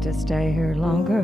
To stay here longer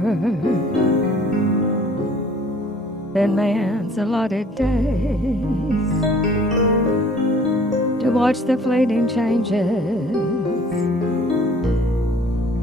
than man's allotted days to watch the fleeting changes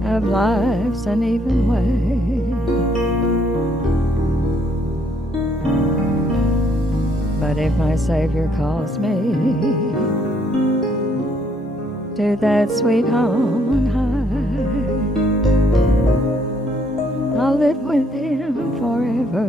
of life's uneven way. But if my Savior calls me to that sweet home on high, with Him forever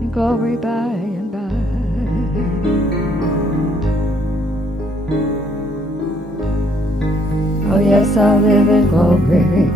in glory by and by. Oh, yes, I'll live in glory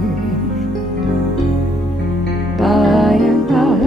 by and by.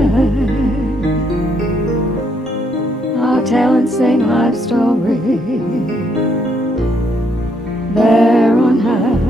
I'll tell and sing life's story there on high.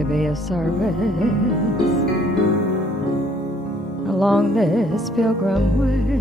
To be of service along this pilgrim way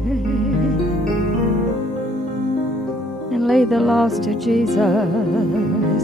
and lead the lost to Jesus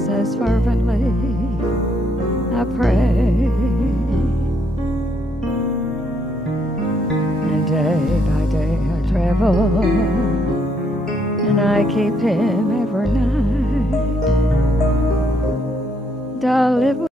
as fervently I pray. And day by day I travel and I keep him every night. I'll live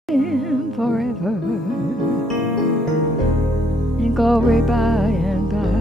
glory by and by.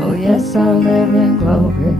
Oh, yes, I'll live in glory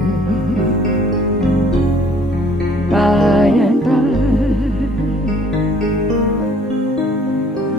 by and by.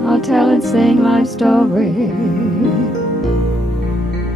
I'll tell and sing my story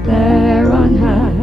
there on high.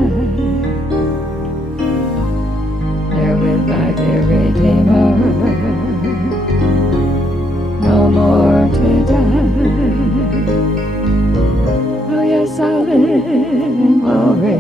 Bye.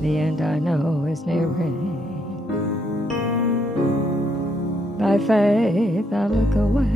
The end I know is nearing. By faith I look away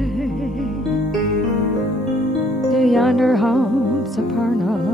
to yonder home supernal,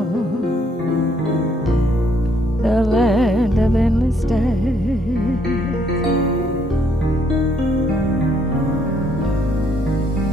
the land of endless days.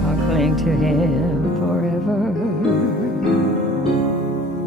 I'll cling to Him forever,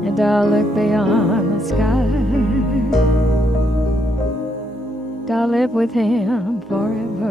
and I'll look beyond the sky. I'll live with Him forever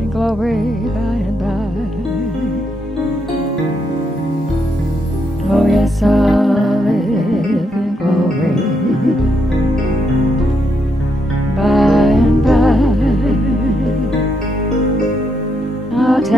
in glory by and by. Oh, yes, I'll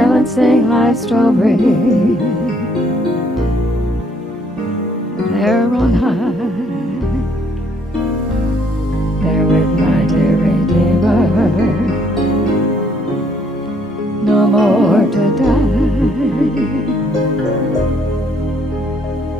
tell and sing life's story there on high. There with my dear Redeemer no more to die.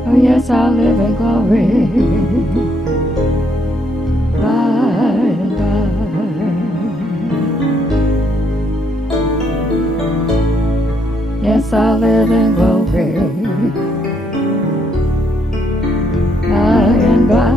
Oh, yes, I'll live in glory In glory by and by.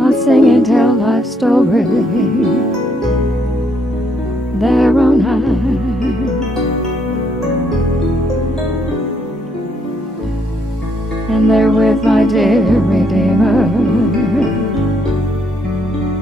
I'll sing and tell life's story there on high. And there with my dear Redeemer,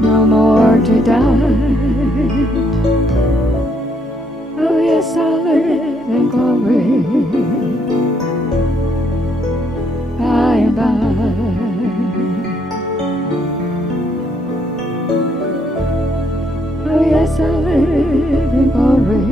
no more to die silent glory. By and by. Oh, yes, I live in glory.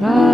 By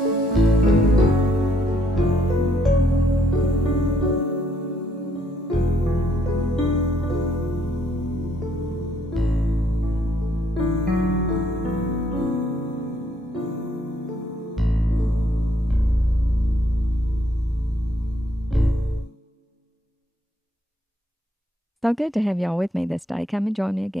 So good to have y'all with me this day. Come and join me again.